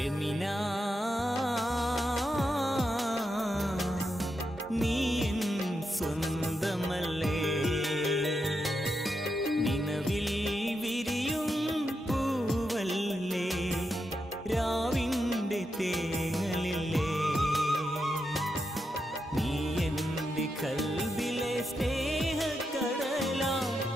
seminar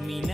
മിന.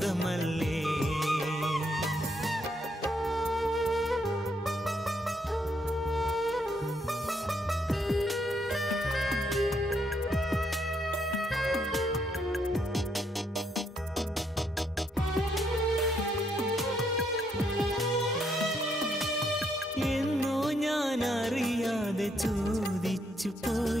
എന്നോ ഞാൻ അറിയാതെ ചോദി to pull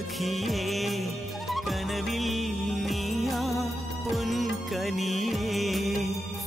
சகியே கனவில் நீயா பொன் கனியே.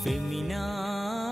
पुन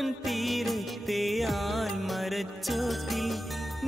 ഓർമ്മതൻ തീരത്തെ ആൽമരച്ചോട്ടിൽ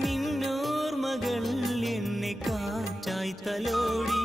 നിന്നോർമ്മകൾ എന്നെ കാറ്റായി തലോടി.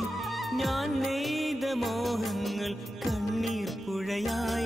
ഞാൻ നെയ്ത മോഹങ്ങൾ കണ്ണീർ പുഴയായി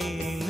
mim.